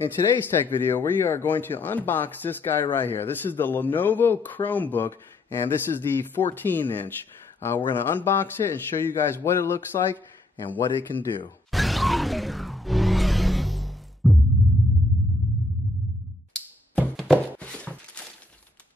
In today's tech video, we are going to unbox this guy right here. This is the Lenovo Chromebook, and this is the 14 inch. Uh, we're going to unbox it and show you guys what it looks like and what it can do.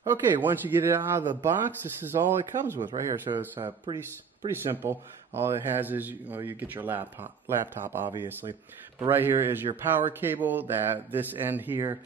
Okay, once you get it out of the box, this is all it comes with right here. So it's uh, pretty pretty simple. All it has is, you, you get your laptop, laptop, obviously. But right here is your power cable that this end here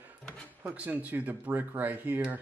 hooks into the brick right here.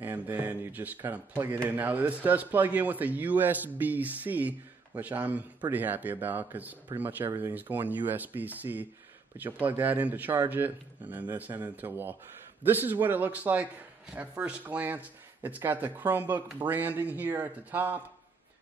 And then you just kind of plug it in. Now this does plug in with a USB-C, which I'm pretty happy about because pretty much everything is going USB-C. But you'll plug that in to charge it, and then this end into a wall. This is what it looks like at first glance. It's got the Chromebook branding here at the top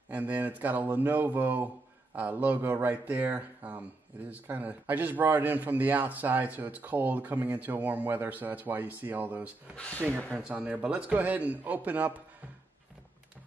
and then it's got a Lenovo uh, logo right there. Um, it is kind of, I just brought it in from the outside, so it's cold coming into a warm weather, so that's why you see all those fingerprints on there. But let's go ahead and open up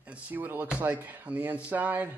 and see what it looks like on the inside.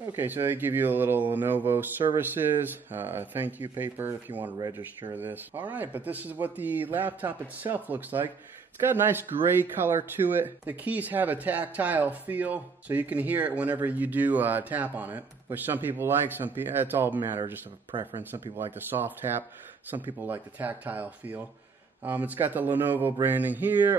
Okay, so they give you a little Lenovo services, uh, thank you paper if you want to register this. All right, but this is what the laptop itself looks like. It's got a nice gray color to it. The keys have a tactile feel, so you can hear it whenever you do uh, tap on it, which some people like. Some people, it's all matter just of a preference. Some people like the soft tap. Some people like the tactile feel. Um, it's got the Lenovo branding here.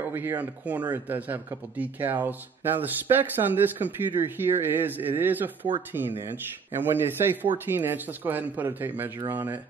Over here on the corner, it does have a couple decals. Now the specs on this computer here is, it is a 14 inch. And when they say 14 inch, let's go ahead and put a tape measure on it.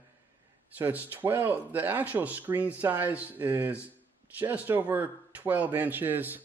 So it's 12, the actual screen size is just over 12 inches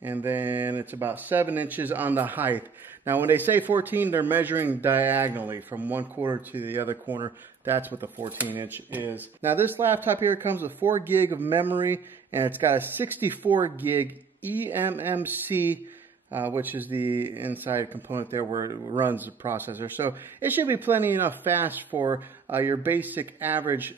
and then it's about 7 inches on the height. Now when they say 14 they're measuring diagonally from one corner to the other corner. That's what the 14 inch is. Now this laptop here comes with 4 gig of memory and it's got a 64 gig eMMC uh, which is the inside component there where it runs the processor. So it should be plenty enough fast for uh, your basic average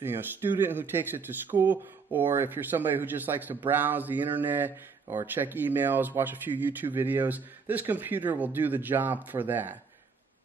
you know student who takes it to school or if you're somebody who just likes to browse the internet or check emails, watch a few YouTube videos, this computer will do the job for that.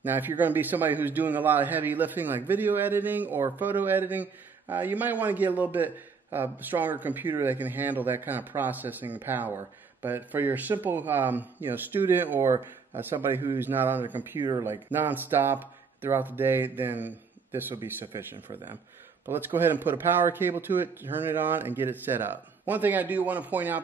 Now, if you're going to be somebody who's doing a lot of heavy lifting like video editing or photo editing, uh, you might want to get a little bit uh, stronger computer that can handle that kind of processing power. But for your simple, um, you know, student or uh, somebody who's not on their computer like nonstop throughout the day, then this will be sufficient for them. But let's go ahead and put a power cable to it, turn it on, and get it set up. One thing I do want to point out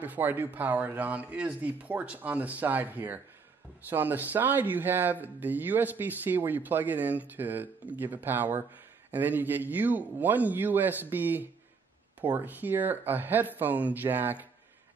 before I do power it on is the ports on the side here. So on the side you have the USB-C where you plug it in to give it power. And then you get you one USB port here, a headphone jack,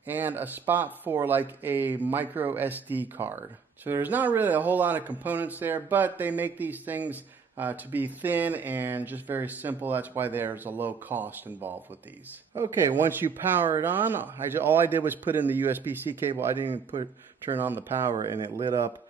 and a spot for like a micro SD card. So there's not really a whole lot of components there, but they make these things uh, to be thin and just very simple. That's why there's a low cost involved with these. Okay, once you power it on, I just, all I did was put in the USB-C cable. I didn't even put turn on the power and it lit up.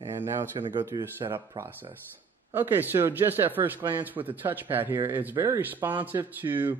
And now it's going to go through the setup process. Okay, so just at first glance with the touchpad here, it's very responsive to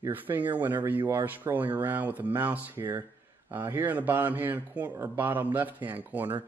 your finger whenever you are scrolling around with the mouse here. Uh, here in the bottom hand corner or bottom left hand corner,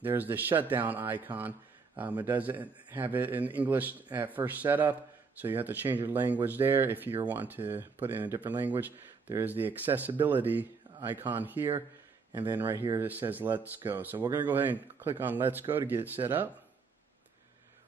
there's the shutdown icon. Um, it doesn't have it in English at first setup, so you have to change your language there if you're wanting to put it in a different language. There is the accessibility icon here, and then right here it says let's go. So we're going to go ahead and click on let's go to get it set up.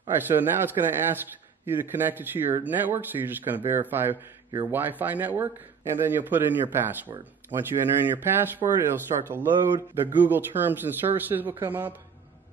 All right, so now it's going to ask you to connect it to your network, so you're just going to verify your Wi-Fi network, and then you'll put in your password. Once you enter in your password, it'll start to load. The Google Terms and Services will come up.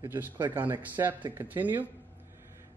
You just click on accept and continue.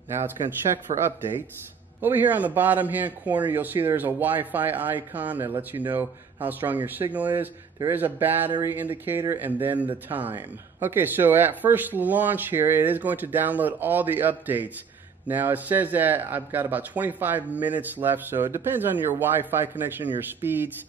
Now it's going to check for updates. Over here on the bottom hand corner, you'll see there's a Wi-Fi icon that lets you know how strong your signal is. There is a battery indicator and then the time. Okay, so at first launch here, it is going to download all the updates. Now it says that I've got about 25 minutes left, so it depends on your Wi-Fi connection, your speeds,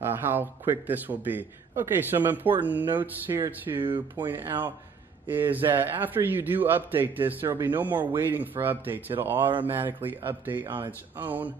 uh, how quick this will be. Okay, some important notes here to point out is that after you do update this, there will be no more waiting for updates. It'll automatically update on its own.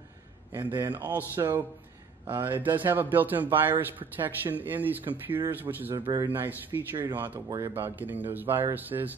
And then also, uh, it does have a built-in virus protection in these computers, which is a very nice feature. You don't have to worry about getting those viruses.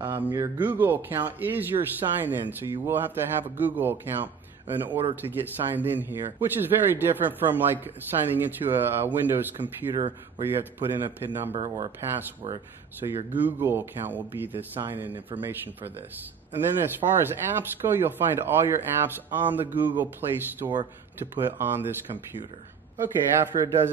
Um, your Google account is your sign-in, so you will have to have a Google account in order to get signed in here, which is very different from like signing into a, a Windows computer where you have to put in a PIN number or a password. So your Google account will be the sign in information for this. And then as far as apps go, you'll find all your apps on the Google Play Store to put on this computer. Okay, after it does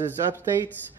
its updates,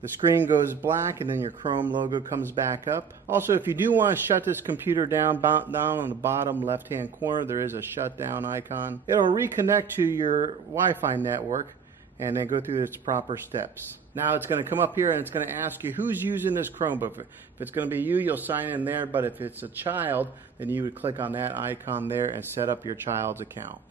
the screen goes black and then your Chrome logo comes back up. Also, if you do want to shut this computer down, down on the bottom left-hand corner, there is a shutdown icon. It'll reconnect to your Wi-Fi network and then go through its proper steps. Now it's going to come up here and it's going to ask you who's using this Chromebook. If it's going to be you, you'll sign in there, but if it's a child, then you would click on that icon there and set up your child's account.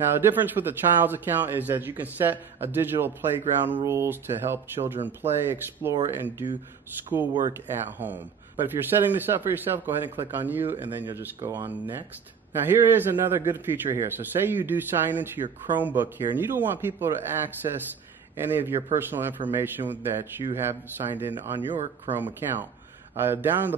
Now the difference with the child's account is that you can set a digital playground rules to help children play, explore, and do schoolwork at home. But if you're setting this up for yourself, go ahead and click on you and then you'll just go on next. Now here is another good feature here. So say you do sign into your Chromebook here and you don't want people to access any of your personal information that you have signed in on your Chrome account. Uh, down in the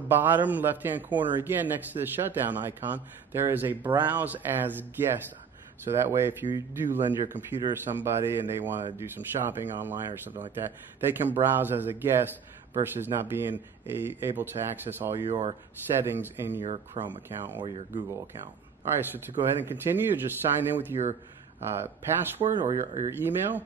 bottom left hand corner again next to the shutdown icon there is a browse as guest so that way if you do lend your computer to somebody and they want to do some shopping online or something like that they can browse as a guest versus not being a, able to access all your settings in your Chrome account or your Google account. Alright so to go ahead and continue just sign in with your uh, password or your, or your email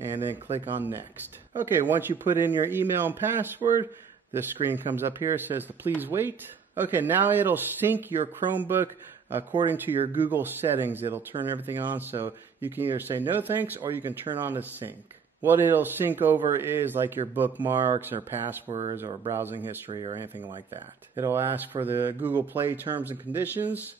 and then click on next. Okay, once you put in your email and password, this screen comes up here. It says please wait. Okay, now it'll sync your Chromebook according to your Google settings. It'll turn everything on so you can either say no thanks or you can turn on the sync. What it'll sync over is like your bookmarks or passwords or browsing history or anything like that. It'll ask for the Google Play terms and conditions.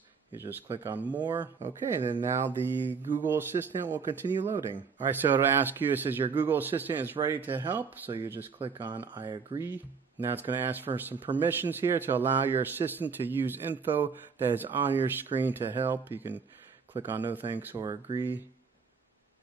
You just click on more. Okay, and then now the Google Assistant will continue loading. All right, so it'll ask you, it says your Google Assistant is ready to help. So you just click on I agree. Now it's going to ask for some permissions here to allow your assistant to use info that is on your screen to help. You can click on no thanks or agree.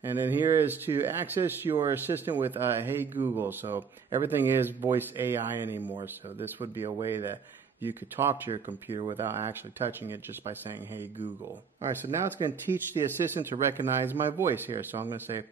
And then here is to access your assistant with uh, Hey Google. So everything is voice AI anymore. So this would be a way that you could talk to your computer without actually touching it just by saying, hey, Google. All right, so now it's going to teach the assistant to recognize my voice here. So I'm going to say,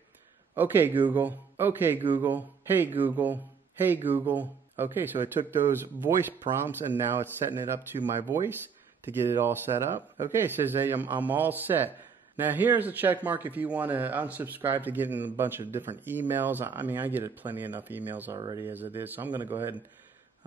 okay, Google, okay, Google, hey, Google, hey, Google. Okay, so it took those voice prompts and now it's setting it up to my voice to get it all set up. Okay, it says hey, I'm, I'm all set. Now here's a check mark if you want to unsubscribe to getting a bunch of different emails. I mean, I get plenty enough emails already as it is, so I'm going to go ahead and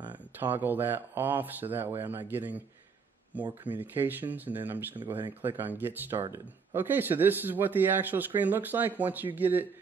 uh, toggle that off so that way I'm not getting more communications and then I'm just going to go ahead and click on get started. Okay, so this is what the actual screen looks like once you get it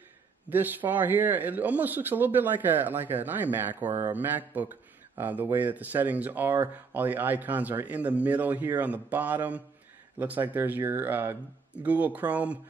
this far here. It almost looks a little bit like a like an iMac or a MacBook. Uh, the way that the settings are, all the icons are in the middle here on the bottom. It looks like there's your uh, Google Chrome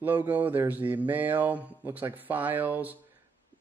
logo. There's the mail. Looks like files.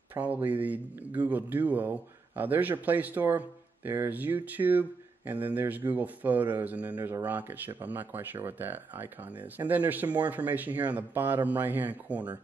Probably the Google Duo. Uh, there's your Play Store, there's YouTube, and then there's Google Photos, and then there's a rocket ship. I'm not quite sure what that icon is. And then there's some more information here on the bottom right hand corner.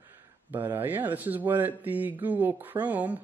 But uh, yeah, this is what it, the Google Chrome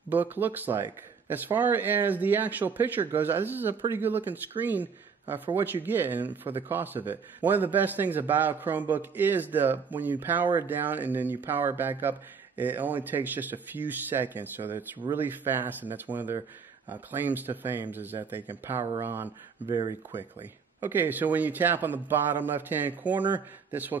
book looks like. As far as the actual picture goes, uh, this is a pretty good looking screen uh, for what you get and for the cost of it. One of the best things about a Chromebook is the when you power it down and then you power it back up, it only takes just a few seconds, so it's really fast, and that's one of their uh, claims to fame is that they can power on very quickly. Okay, so when you tap on the bottom left-hand corner, this will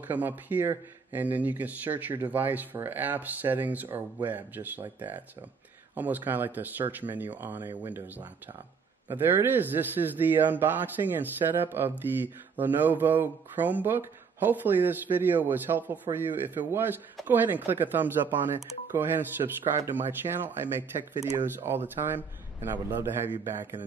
come up here, and then you can search your device for apps, settings, or web, just like that. So almost kind of like the search menu on a Windows laptop. But there it is. This is the unboxing and setup of the Lenovo Chromebook. Hopefully this video was helpful for you. If it was, go ahead and click a thumbs up on it. Go ahead and subscribe to my channel. I make tech videos all the time, and I would love to have you back in the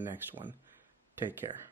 next one. Take care.